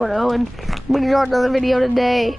and we got another video today.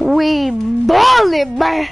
We ballin', man.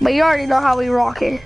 But you already know how we rockin'.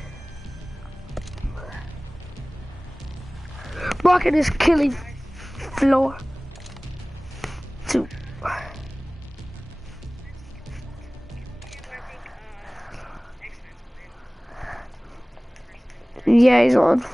Rockin' this killing floor. Two. Yeah, he's on.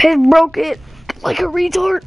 He broke it like a retard.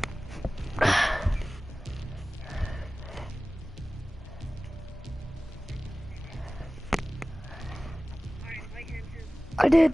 I did.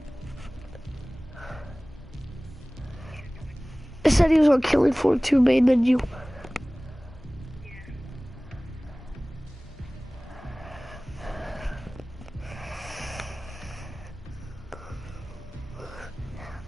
I said he was on killing floor two main menu.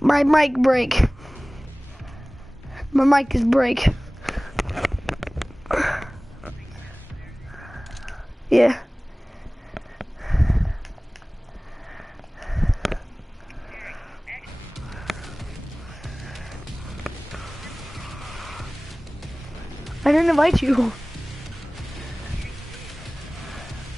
My mic break. My mic is break. Yeah. I didn't invite you.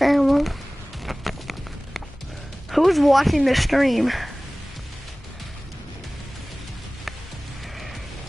And well, who's watching the stream?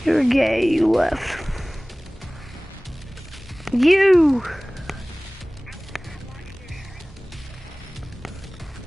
You're gay, you left. You!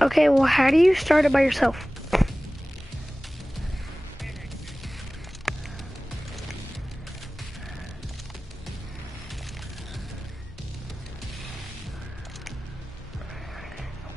Okay, well, how do you start it by yourself?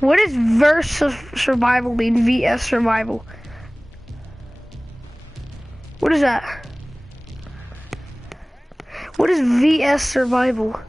What does verse survival mean? VS survival. What is that? What is VS survival?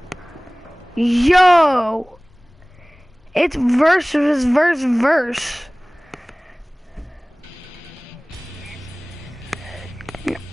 Yo! It's verse verse verse verse.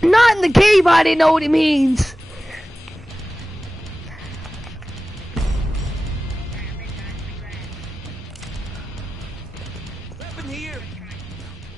Not in the game, I didn't know what it means.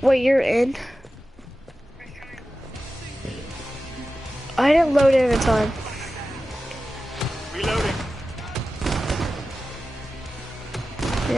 Wait, you're in? I didn't load it in time.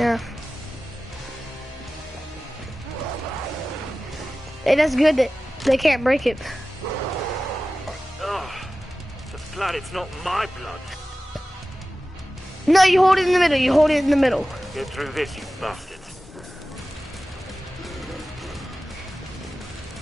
Yeah. Hey, that's good that they can't break it. Ah, oh, just glad it's not my blood. No, you hold it in the middle. You hold it in the middle. Get through this, you bastard.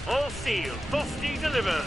All sealed. Frosty delivered.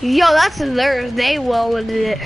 Yo, that's theirs. They welded it.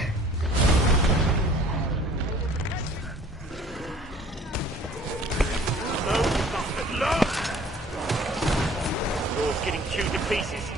Pieces.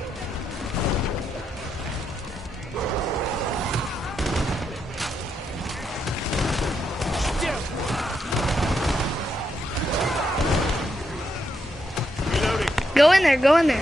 Go in there. Go in there.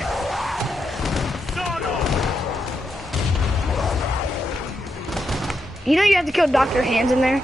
You know you have to kill Dr. Hans in there?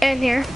In here.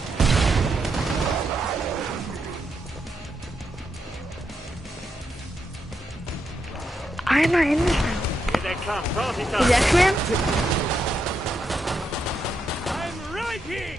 I'm right.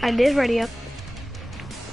I did ready up.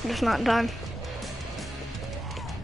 Just not done.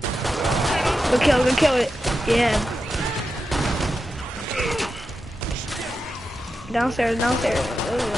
Go kill, go kill it. Yeah. Downstairs, downstairs. Ugh.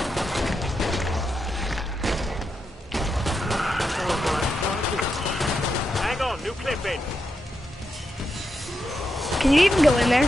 Hang on, new clip in. Can you even go in there?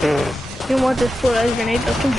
Hmm. You want this full as grenade system.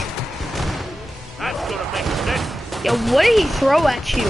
That's gonna make sense. Yo, what did he throw at you?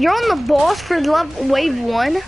You're on the boss for love wave one?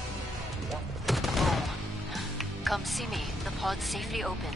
Come see me. The pod's safely open.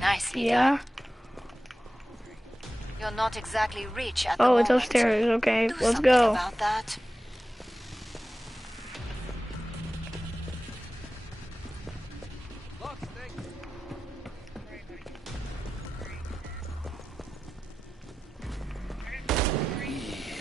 Nice. Yeah. done. You're not exactly rich at Oh, it's moment. upstairs. Okay, Do let's go. About that.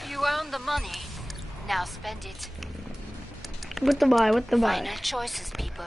You the money. Now spend it. The buy? with the buy? Final choices, people.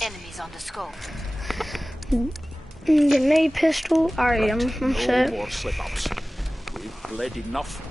Enemies on the scope. Grenade pistol. Alright, I'm, oh, I'm No set. more slip-ups. We've bled enough.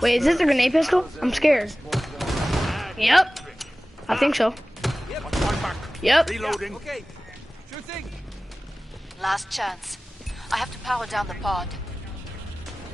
Wait, is this a grenade pistol? I'm scared. Yep. I think so. Watch. Yep. Reloading. Okay, sure thing. Last chance. I have to power down the pod.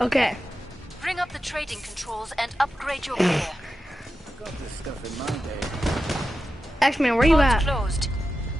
Okay. Bring up the trading controls and upgrade your gear. Got this stuff in my day. X-Man, where you at? closed.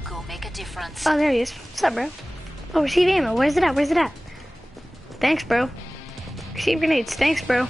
Go make a difference. Oh, there he is. What's up, bro? Oh, receive ammo. Where's it at? Where's it at? Thanks, bro. Receive grenades. Thanks, bro.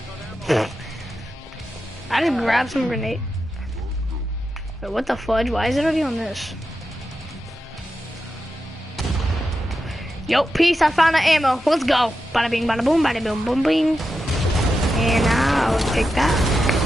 I just grabbed some grenade. Wait, what the fudge? Why is it already on this? Yo, peace. I found the ammo. Let's go. Bada bing, bada boom, bada boom, boom, bing. And I'll take that.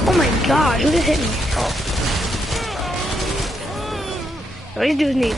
Oh my god, who just hit me? Oh. These dudes need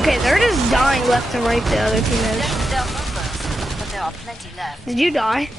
Okay, they're just dying left and right, the other team is. Left but there are plenty left. Did you die?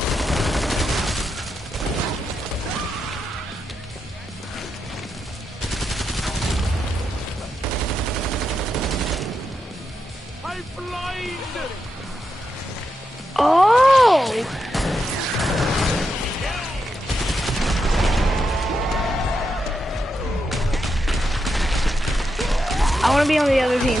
On the other team.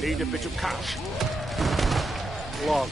Need a bit of cash? Log.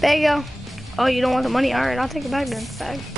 There you go. Oh, you don't want the money? All right, I'll take it back then. Bag.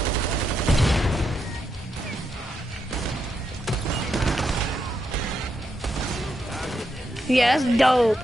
Yeah, that's dope.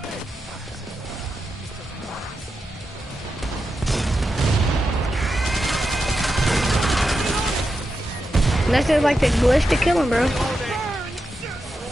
Unless there's like the glitch to kill him, bro.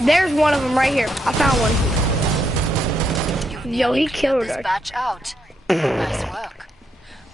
There's one of them right here. I found one. Yo, he killed her. batch out. nice work.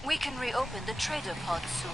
We can reopen the trader pod soon.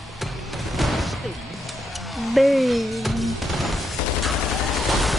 Boom.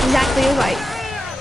Exactly right.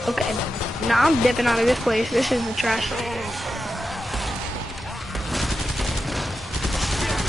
Okay. Now I'm dipping out of this place. This is the trash.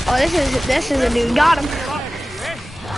Oh, this is this is a dude. Got him.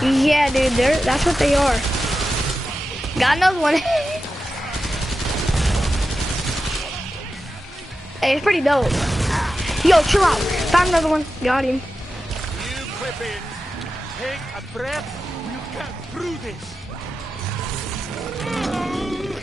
Yeah, dude. They're that's what they are. Got another one. hey, it's pretty dope. Yo, chill out. Found another one. Got him. You clip in. Take a breath. You get through this.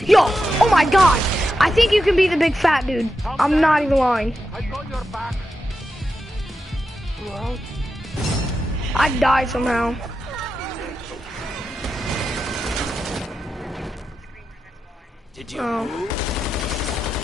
Yo, oh my god. I think you can be the big fat dude. I'm not even lying. I got your back. Well, I died somehow. Did you Oh. move?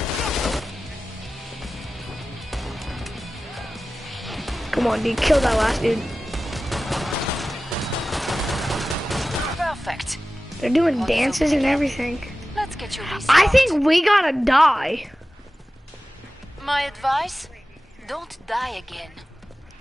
Come on, dude. Kill that last dude. Perfect. They're doing dances and everything. You restarted. I think we gotta die. My advice? Don't die again.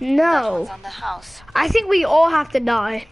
No. on the house. I think we all have to die.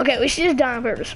Okay, we should just die on purpose.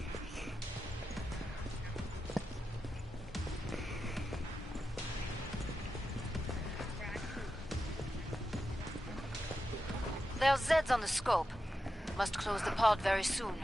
There's Zeds on the scope. Must close the pod very soon.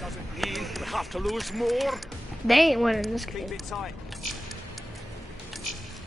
Doesn't mean we have to lose more. They ain't winning this game. Keep it tight.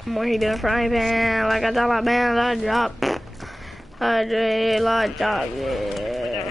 What he doing frying pan like a dollar man I drop. I do like drop, yeah.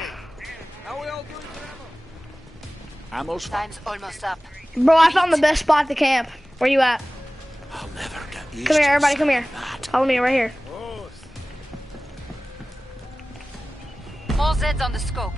How we all doing for ammo? Ammo's. Time's almost up. Bro, I found the best spot to camp. Where you at? I'll never get used Come here, everybody, come here. that. Follow me right here. More Zeds on the scope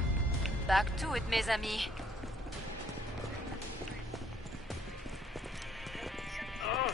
back to it, mes amis. Oh,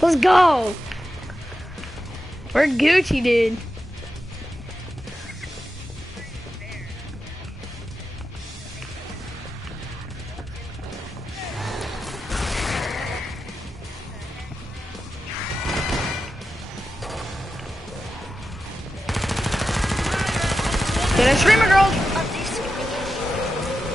Let's go! We're Gucci, dude.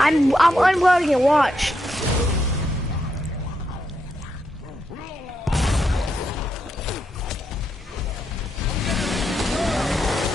I'm I'm unloading it. Watch.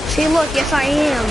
See, look. Yes, I am.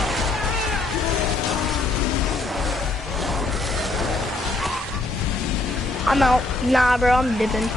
I'm out. Nah, bro. I'm dipping.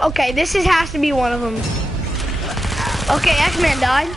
Okay, this is, has to be one of them. Okay, X-Man died.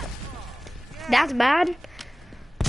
That's bad.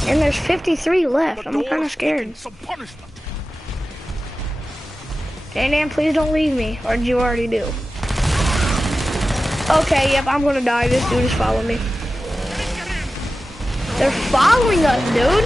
And there's 53 left. I'm kind of scared. Some punishment. Dan Dan, please don't leave me. Or did you already do? Okay, yep, I'm gonna die. This dude is following me. They're following us, dude.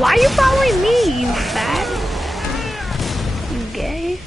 Why are you following me, you fat? You gay?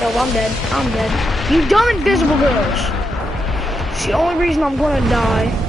No, I'm dead. I'm dead. You dumb invisible girls. It's the only reason I'm gonna die.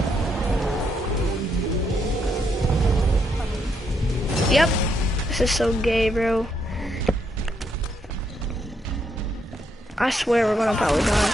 Yep. This is so gay, bro. I swear we're gonna probably die.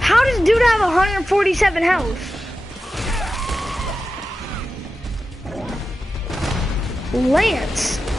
How does dude have 147 health? Lance.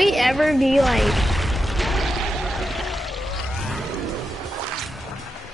We ever be like,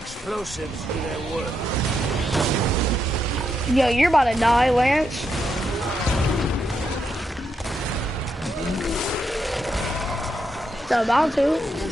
Explosives do their work. yo, you're about to die, Lance? So about to.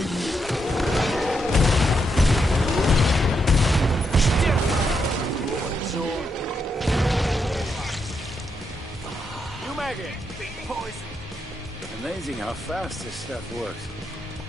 Amazing how fast this stuff works.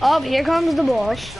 Oh, here comes the boss.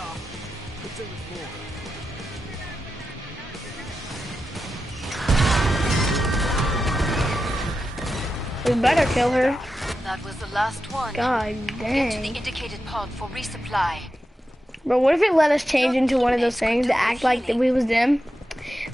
We better kill her. That was the last one. God Get to the dang. indicated pod for resupply. Bro, what if it let us change into one of those things to act like that we was them,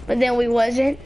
but then we wasn't?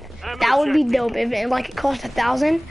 That would be dope if it like it cost a thousand,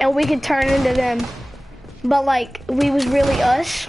and we could turn into them, but like we was really us.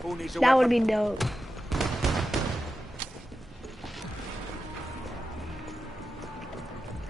Who needs a That would be dope.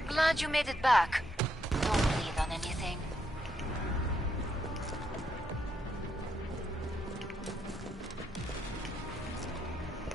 Glad you made it back. Don't bleed on anything.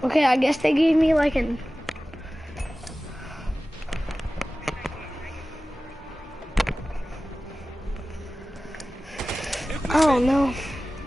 Okay, I guess they gave me like an. I don't know.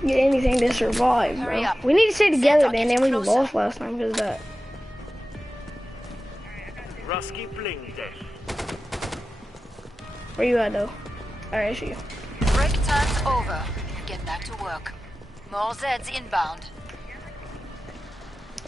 Get anything to survive, Hurry bro. up. We need to stay together, Zach, man. get And we lost last time because of that. Rusky bling death. Where you at though? Alright, I see you. Break time's over. Get back to work. More Zeds inbound.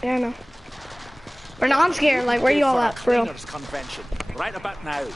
Yeah, I know. Or no, I'm scared. Like, where you all at, bro? convention. Right about now.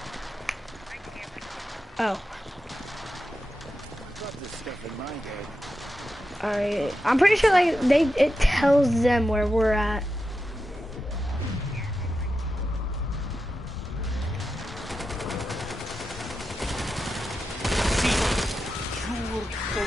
Oh, Got this stuff in my alright. I'm pretty sure like they it tells them where we're at.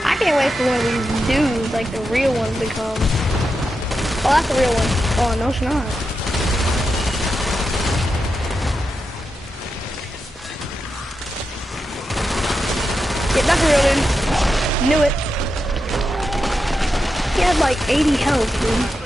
I can't wait for one of these dudes, like the real ones to come. Oh, that's the real one. Oh, no, it's not. Yeah, that's a real one. Knew it. He had like 80 health, dude.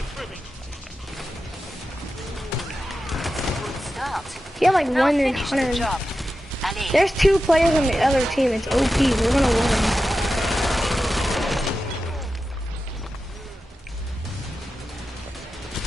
He had like Now one in finish the 100. There's two players on the other team. It's OP. We're gonna win.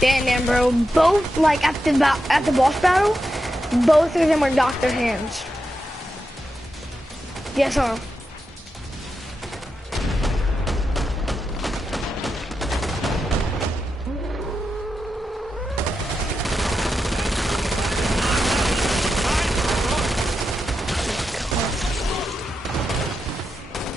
Damn, damn, bro. Both like at the at the boss battle, both of them were doctor Hans. Yes, huh?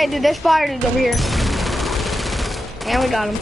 Okay, dude, there's fire dudes over here. And we got him.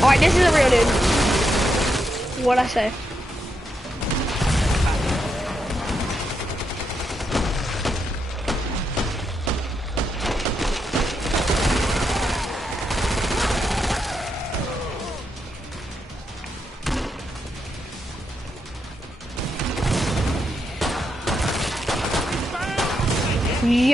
Alright, this is a real dude. What'd I say?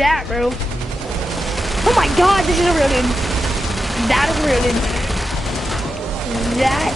This fat dude at, bro? Oh my god, this is a real dude. That is a real dude. That.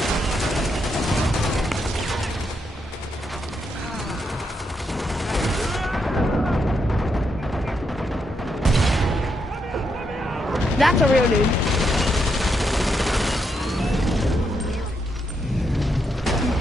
That's a real dude.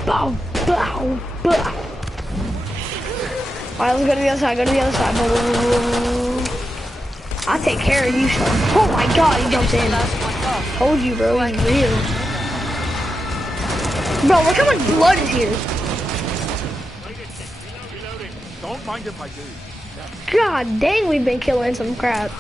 Bow, bow, bow. Alright, let's go to the other side, go to the other side. Bow, bow, bow. I'll take care of you, son. Oh my god, he jumps in. Told you, bro, he's real. Bro, look how much blood is here. Don't mind I do. God dang, we've been killing some crap.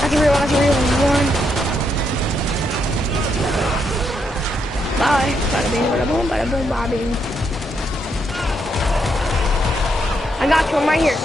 That's a real that's a real one. Bye. Bada bing, bada boom, bada boom, bada bing. I got you, I'm right here.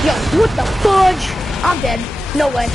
Yo, what the fudge? I'm dead. No way.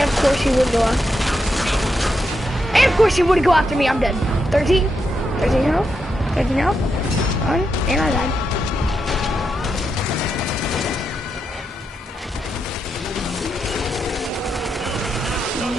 And of course he would go after And of course he would go after me. I'm dead. 13? 13 health? 13 health? One, and I died.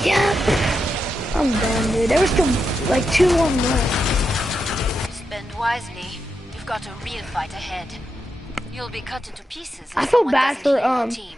Yep. I'm done, dude. There was still like two more left. Spend wisely. You've got a real fight ahead. You'll be cut into pieces. I feel bad for, um, team.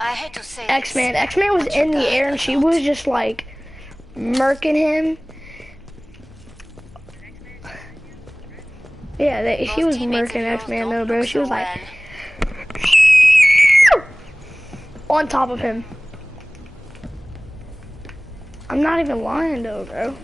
I hate to say X-Man. X-Man was in the air and she was just like murking him. Yeah, they, she was murking X-Man though, bro. She was like on top of him. I'm not even lying though, bro.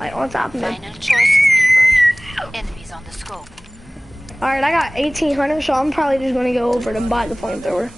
Like on top of him. Final choices, people. Enemies on the scope. Alright, I got 1800, so I'm probably just gonna go over to buy the flamethrower.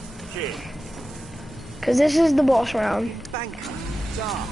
Cause this is the boss round. Thank you. Tar.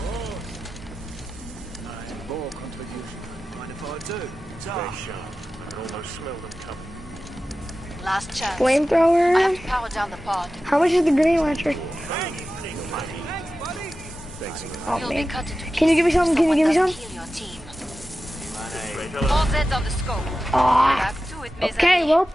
More contribution. Mind if I do? Tar. I can almost smell them coming. Last chance. I have Flamethrower? to power down the pod. How much is the grenade launcher? Oh man. cut into pieces. Can you give me some? Can you give me someone some? Doesn't heal your team. Straight All. Zeds on the scope. Ah. Back to it, mes Okay, amis. well,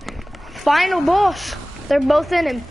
final boss. They're both in him.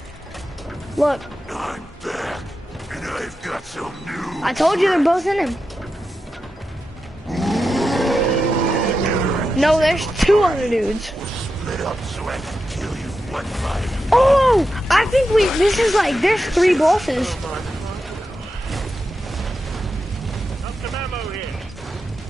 Look. I told you they're both in him. No, there's two other dudes. Oh, I think we, this is like, there's three bosses.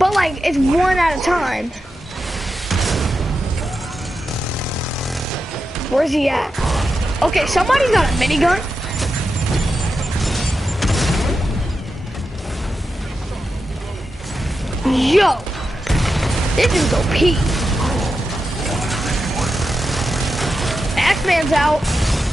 But like, it's one at a time. Where's he at? Okay, somebody's got a minigun. Yo! This is OP. Axeman's out.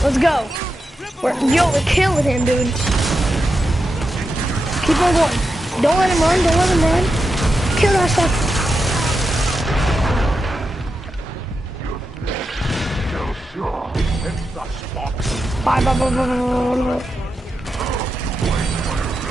Let's go. We're, yo, we're killing him, dude. Keep on going. Don't let him run. Don't let him run. Bye, bye, bye, bye, bye.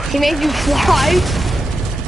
He made you fly.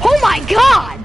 Oh my god!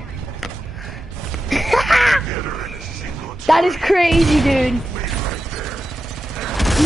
that is crazy, dude.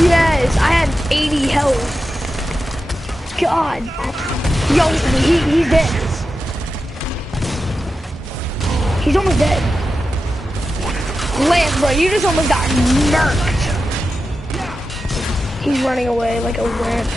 Yes, I had 80 health. God. Yo, he, he's dead. He's almost dead. Lance, bro, you just almost got murked. He's running away like a wimp.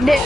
Nick.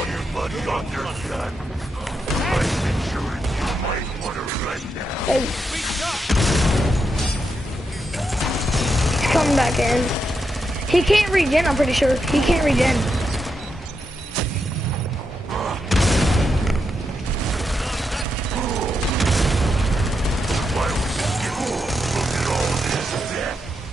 Hey. He's coming back in. He can't regen, I'm pretty sure. He can't regen.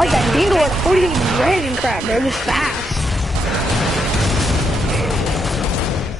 Like that dingo at 48 dragon crap, bro, just fast.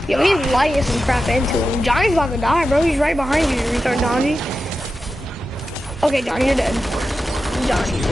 Yo, he's lighting some crap into him. Johnny's about to die, bro. He's right behind you, you retard Johnny. Okay, Johnny, you're dead. Johnny.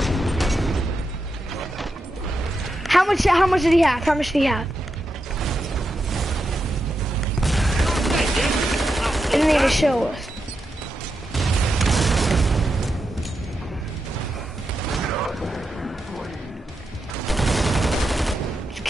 How much how much did he have? How much did he have? Didn't even show us.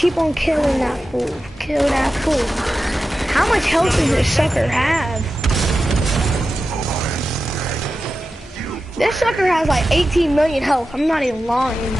Keep on killing that fool. Kill that fool. How much health does this sucker have? This sucker has like 18 million health. I'm not even lying.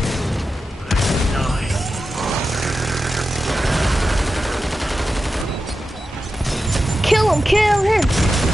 Kill him, kill him.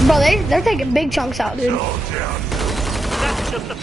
Bro, they, they're taking big chunks out, dude.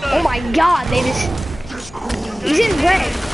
Oh my god, they just... He's in red.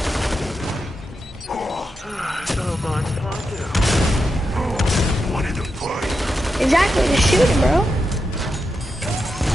Exactly, just shoot him, bro.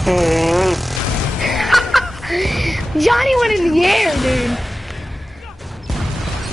Johnny went in the air, dude.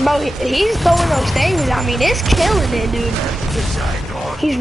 Bro, he's throwing those things. I mean, it's killing it, dude. He's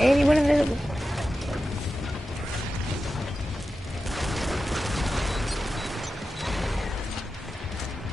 and he went invisible.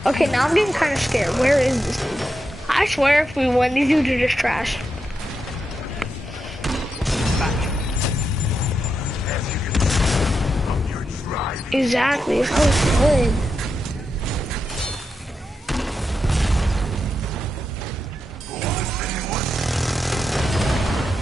Okay, now I'm getting kind of scared. Where is this dude? I swear if we win, these dudes are just trash. Exactly, it's how good.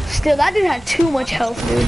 Still, that dude had too much health, dude.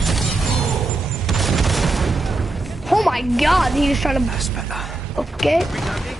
Oh my god, he was trying to... Okay.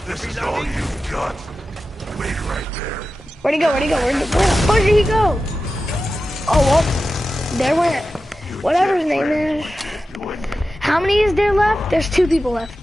This is all you've got. Wait right. Where'd he go? Where'd he go? Where'd, where the fuck did he go? Oh, well, there went... Whatever his name is. How many is there left? There's two people left.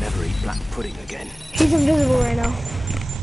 Never eat black pudding again. He's invisible right now.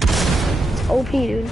It's OP, dude.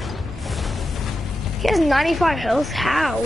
He has 95 health? How?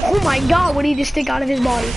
Oh my god, what did he just stick out of his body?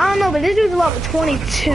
I don't, know, but this dude's level 22.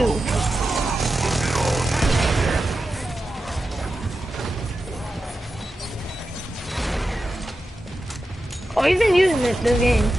Oh, he's been using it this game.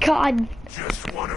God,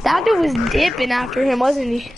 that dude was dipping after him, wasn't he?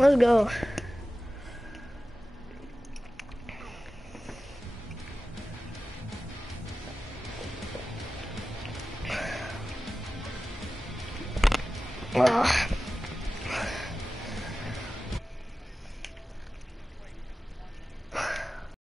Let's go.